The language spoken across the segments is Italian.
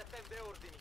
attende ordini.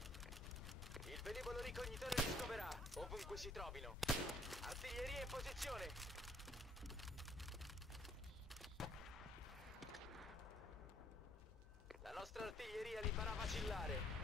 Il velivolo ricognitore li scoverà, ovunque si trovino. Artiglieria in posizione. La nostra artiglieria li farà vacillare.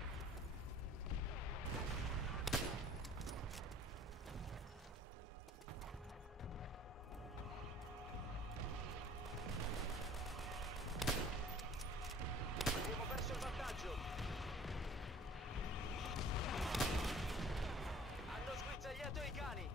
Abbiamo perso il vantaggio. Hanno sguizzagliato i cani.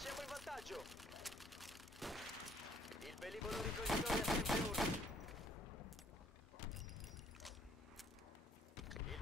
Siamo in vantaggio. Il velivolo ricognitore attende ordini. Il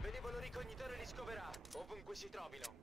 velivolo ricognitore li scoverà, ovunque si trovino.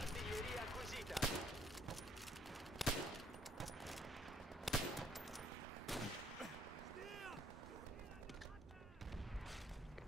Artiglieria acquisita.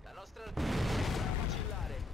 La nostra artiglieria farà vacillare.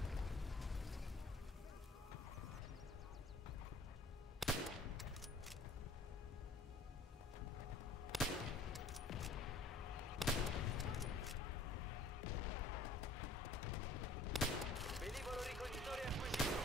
Velivolo ricognitore acquisito.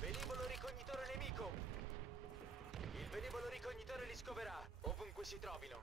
Velivolo ricognitore nemico. Il velivolo ricognitore li scoverà, ovunque si trovino.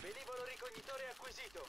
Velivolo ricognitore acquisito.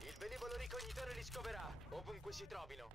Il velivolo ricognitore li scoverà, si trovino.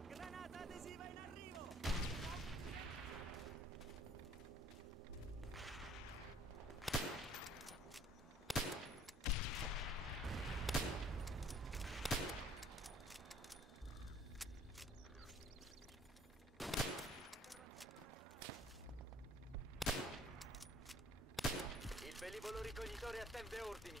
attende ordini.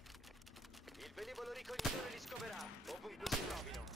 Il velivolo ricognitore li scoverà, ovunque si trovino.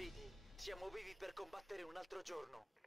feriti. Siamo vivi per combattere un altro giorno.